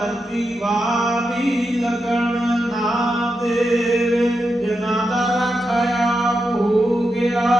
ਤਤੀ ਵਾਵੀ ਲਗਣ ਨਾ ਦੇਵੇ। ਜਨਾ ਦਾ ਰਖਿਆ ਭੂ ਗਿਆ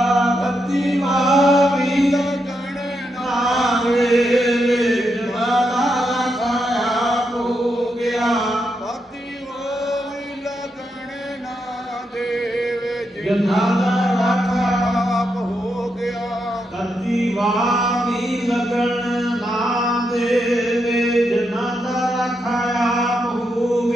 ਤਤੀ ਵਾਵੀ ਲਗਣ ਨਾ ਦੇਵੇ। ਜਨਾ ਦਾ ਰਖਿਆ ਭੂ ਗਿਆ ਬਾਤੀ ਹੋਈ ਲਗਣ ਨਾ ਦੇਵੇ। ਜਿਨ੍ਹਾਂ ਦਾ ਰਾਖਾ ਹੋ ਗਿਆ ਤਤੀ ਵਾਵੀ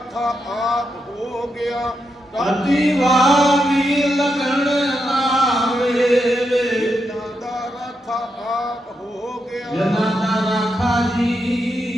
ਰੱਥ ਆਪ ਹੋ ਗਿਆ। ਤਤੀ ਵਾਵੀ ਲਗਣ ਨਾ ਦੇਵੇ ਜਿਨ੍ਹਾਂ ਦਾ ਰੱਥ ਆਪ ਹੋ ਗਿਆ। ਜਨਾਂ ਦਾ ਰਾਖਾ ਜੀ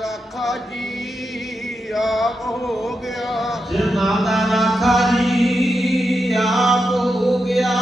ਰਾਖਾ ਜੀ ਆਪ ਹੋ ਗਿਆ। ਜਨਾਂ ਦਾ ਰਾਖਾ ਜੀ ਆਪ ਹੋ ਗਿਆ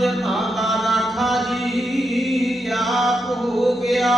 ਜਨਾਂ ਦਾ ਰਾਖਾ ਜੀ ਆਪ ਹੋ ਗਿਆ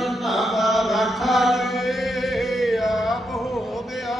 ਜਨਾਂ ਦਾ ਰਾਖਾ ਜੀ ਆਪ ਹੋ ਗਿਆ।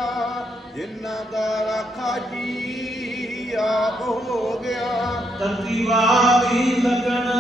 ਜਿਨ੍ਹਾਂ ਦਾ ਰਾਖਾ ਜੀ ਆਪ ਹੋ ਗਿਆ। ਤਤੀ ਵਾਵੀ ਲਗਣ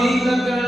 we look